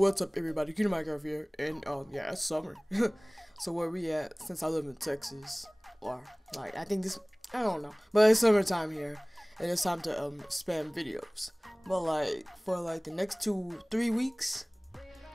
What's up, everybody? Key2Minecraft here, and um, yeah, it's summer. so where we at? Since I live in Texas, or like I think this, I don't know, but it's summertime here, and it's time to um spam videos. But like for like the next two, three weeks,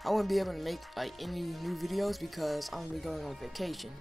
I won't be able to make like any new videos because I'm gonna be going on vacation.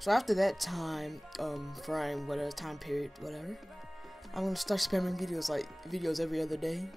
So after that time, um, for whatever time period, whatever, I'm gonna start spamming videos like videos every other day.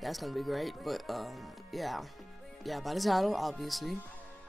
That's gonna be great. But um, yeah yeah, by the title, obviously.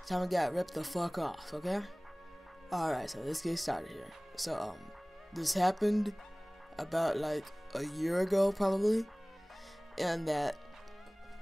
Time to get ripped the fuck off, okay? Alright, so let's get started here. So, um, this happened about like a year ago, probably. And that,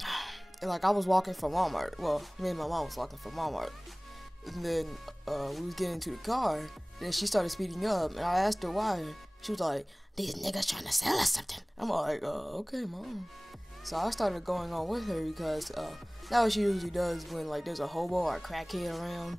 and, like, I was walking from Walmart. Well, me and my mom was walking from Walmart. And then, uh, we was getting into the car. Then she started speeding up, and I asked her why. She was like, these niggas trying to sell us something. I'm like, uh, okay, mom. So I started going on with her because uh, that's what she usually does when like there's a hobo or a crackhead around.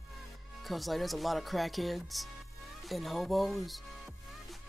Cause like there's a lot of crackheads and hobos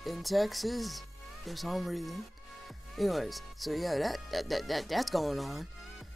in Texas for some reason. Anyways, so yeah, that that that, that that's going on.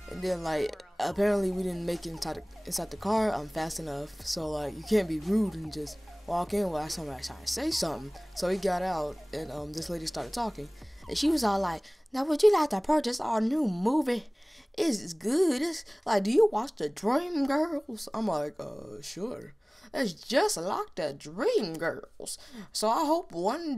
And then like apparently we didn't make it inside the, inside the car. Fast enough, so like you can't be rude and just walk in while somebody's trying to say something. So he got out, and um this lady started talking, and she was all like, now, would you like to purchase our new movie? It's good. It's like, do you watch the Dreamgirls? I'm like, uh, sure. It's just like the Dreamgirls. So I hope one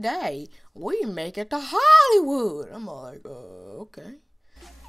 day we make it to Hollywood. I'm like, uh, okay.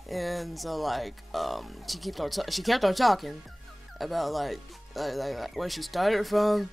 And so like, um, she kept on she kept on talking about like, like, like, like where she started from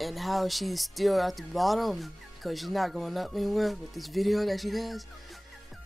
and how she's still at the bottom because she's not going up anywhere with this video that she has.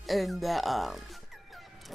And that um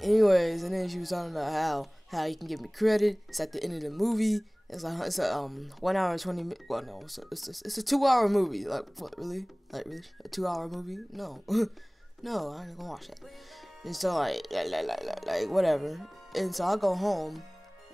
anyways and then she was talking about how how you can give me credit. It's at the end of the movie. It's like it's a um one hour 20 minutes well no it's a, it's a, it's a two hour movie. Like what really? Like really? A two hour movie? No. No i ain't gonna watch that. And so like like, like like like whatever. And so i go home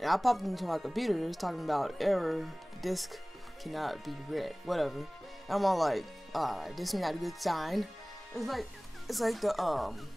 and i popped into my computer it's talking about error disk cannot be read whatever i'm all like all right this is not a good sign. It's like it's like the um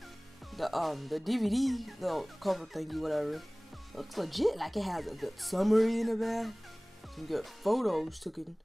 the um the DVD the cover thingy whatever. Looks legit like it has a good summary in the back. Some good photos taken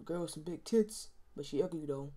a girl with some big tits but she ugly though.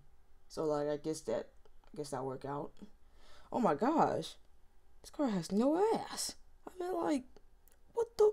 So like I guess that I guess that work out. Oh my gosh. This girl has no ass. I mean like what the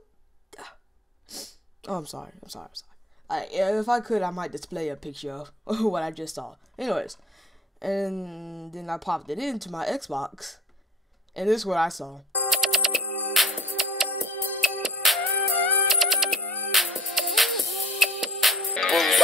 oh I'm sorry. I'm sorry. I'm sorry I, if I could I might display a picture of what I just saw anyways and then I popped it into my Xbox, and this is what I saw.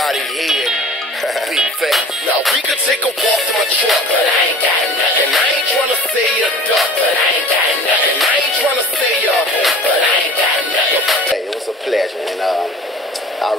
head, big. Now we could take a walk my truck, but I ain't got nothing. I ain't say a duck, but I ain't got nothing. I ain't say a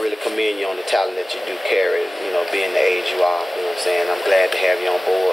really commend you on the talent that you do carry, you know, being the age you are, you know what I'm saying? I'm glad to have you on board.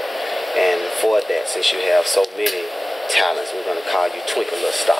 And for that, since you have so many talents, we're going to call you Twinkle Little Star.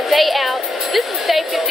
And day out. This is day 54.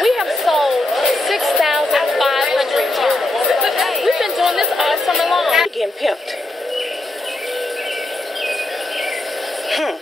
We have sold 6,500 units. We've been doing this all summer long. Getting pimped. Hmm.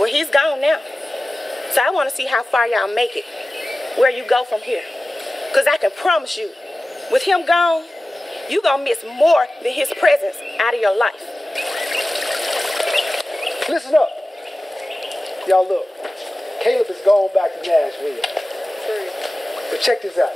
Well, he's gone now. So I want to see how far y'all make it. Where you go from here. Because I can promise you, with him gone, you going to miss more than his presence out of your life. Listen up. Y'all look. Caleb is going back to Nashville. But check this out.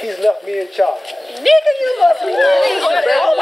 He's left me in charge. Nigga, you must be I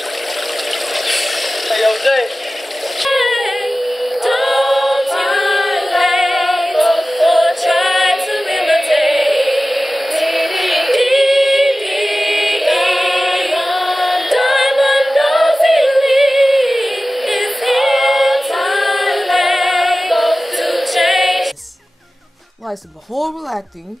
like some horrible acting,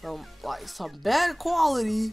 some like some bad quality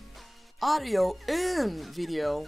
audio and video,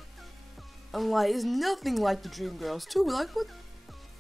and like it's nothing like the Dreamgirls 2. Like what?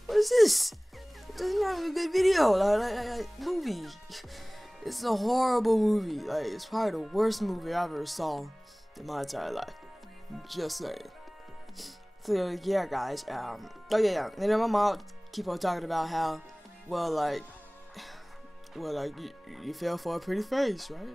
What is this? It doesn't have a good video, like, like, like, like movie. It's a horrible movie. Like it's probably the worst movie I ever saw in my entire life. Just saying. So yeah, guys. Um. Oh yeah, yeah. And then my mom keep on talking about how, well, like, well, like you, you fell for a pretty face, right?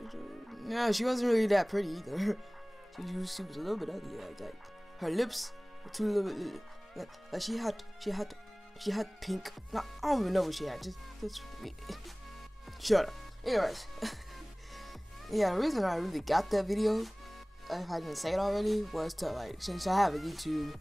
Yeah, she wasn't really that pretty either. she, was, she was a little bit ugly. Like, like her lips were too little bit. Like, like she had, she had, she had pink. No, I don't even know what she had. Just, just shut up. Anyways, yeah, the reason I really got that video, if I didn't say it already, was to like since I have a YouTube,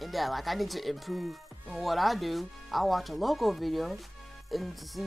and that like I need to improve on what I do. I watch a local video, and to see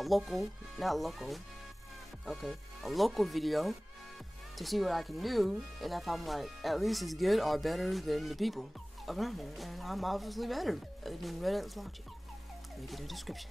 a local, not local, okay, a local video to see what I can do, and if I'm like at least as good or better than the people around here, and I'm obviously better than Reddit's logic. Link in the description.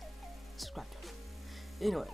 Subscribe to it. Anyways.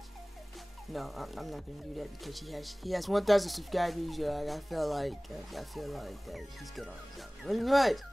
No, I'm, I'm, not gonna do that because he has he has 1,000 subscribers. Yeah, like, I feel like I, I, feel like that he's good on his own. But anyways,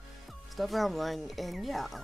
stuff I'm and yeah, um,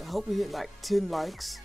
I hope we hit like 10 likes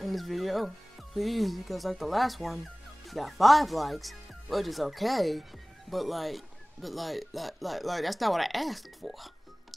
in this video, please, because like the last one got five likes, which is okay, but like, but like, like, like, like that's not what I asked for.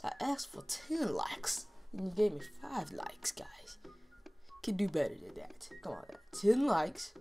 I asked for 10 likes, and you gave me five likes, guys can do better than that. Come on, 10 likes,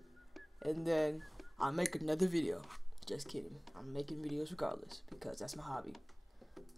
and then I'll make another video. Just kidding. I'm making videos regardless because that's my hobby.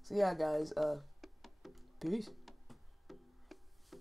So yeah, guys. Uh, peace.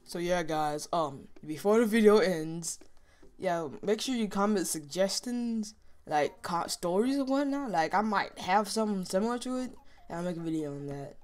So yeah, guys. Um, before the video ends, yeah, make sure you comment suggestions, like stories and whatnot. Like I might have something similar to it, and I'll make a video on that.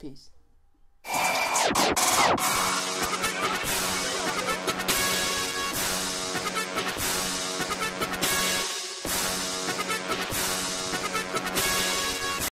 Peace.